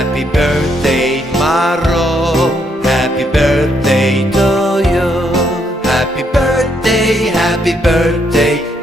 Happy birthday, Maro. Happy birthday to you. Happy birthday, happy birthday.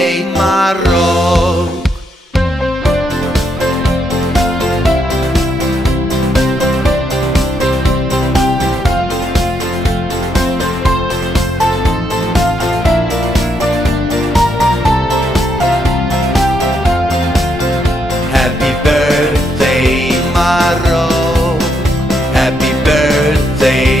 they